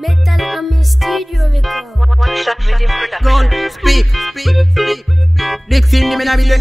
Metal Ami Studio Record. One shot with production. Gun, speak, speak, speak, speak. Dixie, ni me na bile.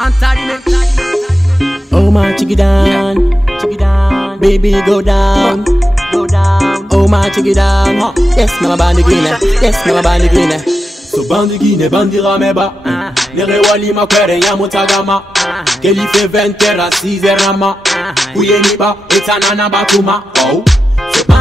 Antari me. Oh my chicky down, chicky down, baby go down, go down. Oh my chicky down, huh. yes mama bandi gine, yes mama bandi gine. So bandi gine bandi rameba, ah. nere wali makwere ya mutagama, ah. keli fe ventera size rama, ah. kuyeni ba etanana batuma, oh.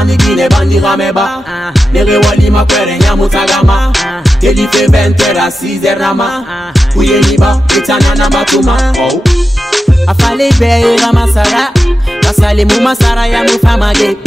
So bandi gine bandi rameba, ah. nere wali makwere ya mutagama, ah. keli fe ventera size rama, ah. kuyeni ba etanana batuma, oh. afale be ira masara. Basale mu masara ya mu famage.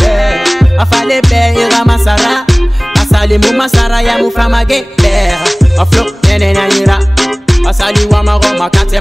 Afale be ira masara. Basale mu masara ya mu famage. Aflo nene na yira. Basali wa maroma kate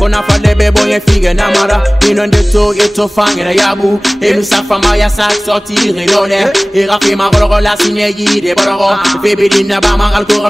Kona fale bebo yen fige namara Inon de to eto fange na yabu. Emi safa ma ya sak sorti reyone Ira fi ma roloro la sinye yi de boloro Febe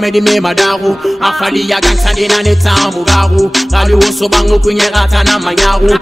me di me madaru ya gang Rali bangu rata na manyaru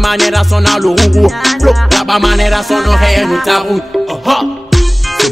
manera sona lurugu Blok raba manera sono heye nutaru Oho oh.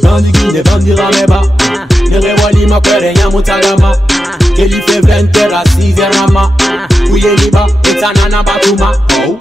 Bandi Guinée, bandi Rameba Nere wali ma kwere nyamutagama kuyeliba utsanana batuma ou oh.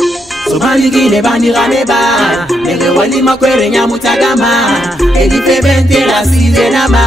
sobandikile bandirame ba ndenge walima kwere nyamutagama elifebenterasilelama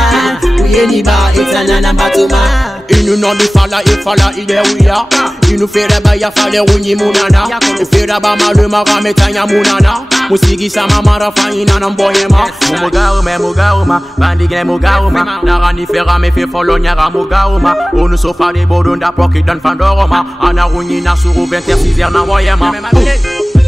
kuyeliba etsanana batuma inunandifala ifala idewuya wiya inu fere ba ya fale wunyi munana ifere ba malu magame tanya munana musigisa mamara faina na mboyema mugaruma mugaruma bandigine mugaruma narani fera me fe folo nyara mugaruma onu sofa de bodonda poki dan fandoroma ana wunyi na suru venter sizer na mboyema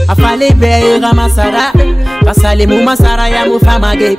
afale be ira masara. Basale mu masara ya mu famage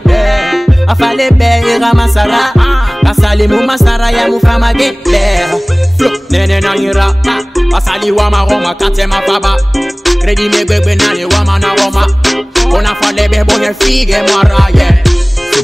afale be. Ira masara basali mu masara ya mufama geler flo nene na yira ah, basali wa maroma kate mafaba. Kredi megbegbe nani wa mana roma. Ona falebe boye fige mara yeah.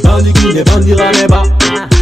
Bandigi ne bandira neba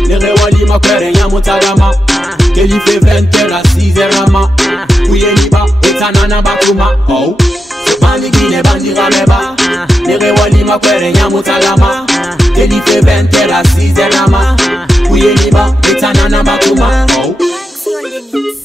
nerewali makwere nyamutalama kelife ventera sizerama kuyeniba etanana bakuma ou? Bandigi ne bandira neba nerewali makwere nyamutalama kelife ventera sizerama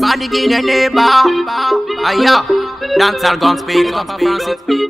Bandi gine neba. Aya. Dancehall gun speak.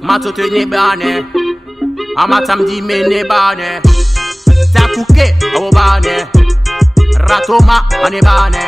Matoto ne bane. Amatam di me ne bane. Takuke awo bane. Ratoma ane bane.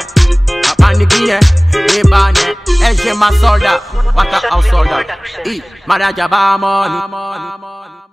Bandi gine ne bane. Eje ma solda. Wata house solda. I. Madaja ba money.